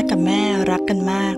ร์ตกับแม่รักกันมาก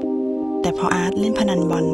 แต่พออาร์ตเล่นพนันบอล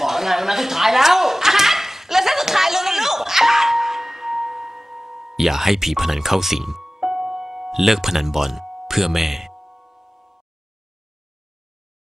บอกไงวันนั้นสุดท้ายแล้วอแล้วเส้นสุดท้ายเลยนะลูกอย่าให้ผีพนันเข้าสิง เลิกพนันบอลเพื่อแม่